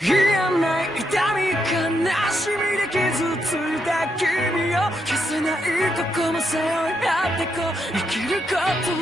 嫌な痛み悲しみで傷ついた君を消せないここも背負い合ってこう生きることを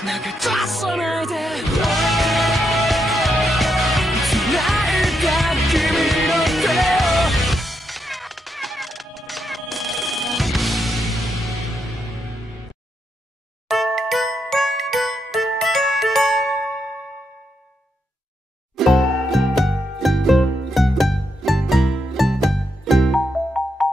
投げ出さないで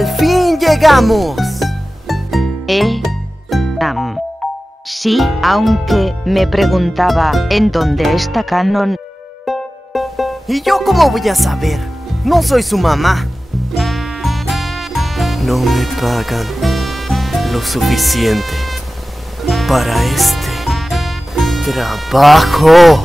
¡Al fin llegamos! Eh. am, sí, aunque me preguntaba en dónde está Canon. ¿Y yo cómo voy a saber? No soy su mamá. No me pagan lo suficiente para este trabajo.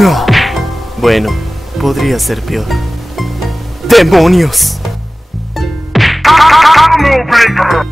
No. Bueno, podría ser peor. ¡Demonios!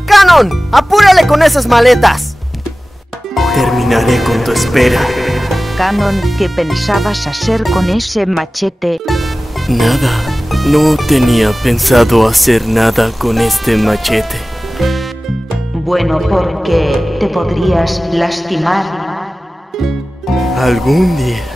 ¡Canon! ¡Apúrale con esas maletas! Terminaré con tu espera. Canon, ¿qué pensabas hacer con ese machete? Nada. No tenía pensado hacer nada con este machete. Bueno, porque te podrías lastimar. Algún día.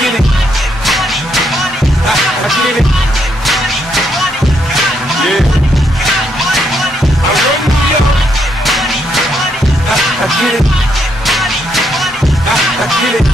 Get it. I get it. Yeah. I run New York. I, I get it. I, I get it.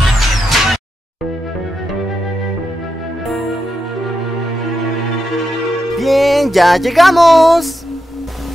Bien, ya llegamos.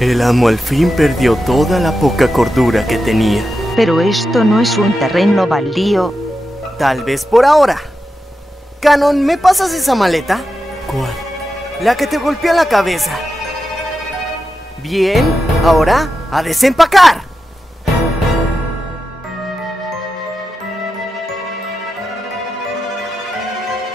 El amo al fin perdió toda la poca cordura que tenía. Pero esto no es un terreno baldío. Tal vez por ahora. Canon, ¿me pasas esa maleta? ¿Cuál? La que te golpeó en la cabeza. Bien, ahora a desempacar.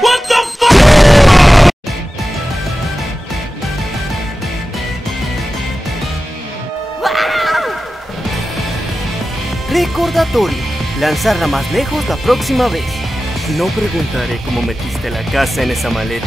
What the fuck? Recordatorio. Lanzarla más lejos la próxima vez. No preguntaré cómo metiste la casa en esa maleta.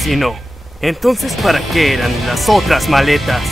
Si no, entonces ¿para qué eran las otras maletas?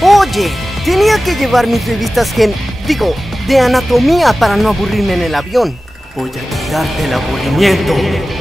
Oye, tenía que llevar mis revistas gen... Digo, de anatomía para no aburrirme en el avión. Voy a quitarte el aburrimiento.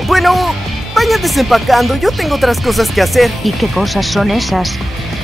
Bueno, vaya desempacando, yo tengo otras cosas que hacer. ¿Y qué cosas son esas?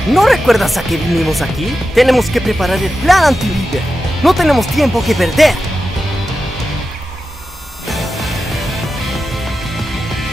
¿No recuerdas a qué vinimos aquí? Tenemos que preparar el plan anti-líder. No tenemos tiempo que perder.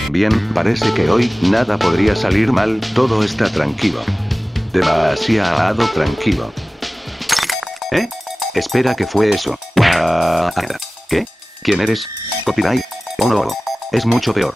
Bien, parece que hoy nada podría salir mal, todo está tranquilo. Demasiado tranquilo. ¿Eh? Espera, ¿qué fue eso? ¿Qué? ¿Quién eres? ¿Copyright? Oh no, es mucho peor.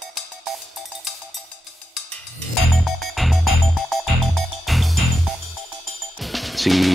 Sí.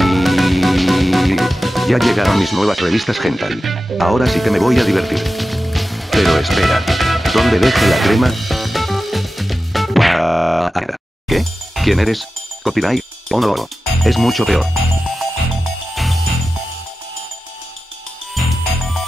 Ya llegaron mis nuevas revistas Hentai. Ahora sí que me voy a divertir. Pero espera. ¿Dónde dejé la crema? Guau. ¿Qué? ¿Quién eres? Copyright. Oh no. Es mucho peor.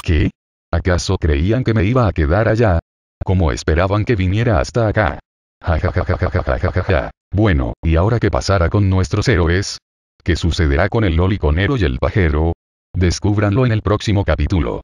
¿Qué? ¿Acaso creían que me iba a quedar allá? ¿Cómo esperaban que viniera hasta acá? Ja ja ja ja ja ja ja ja ja. Bueno, ¿y ahora qué pasará con nuestros héroes? ¿Qué sucederá con el loliconero y el pajero? Descúbranlo en el próximo capítulo.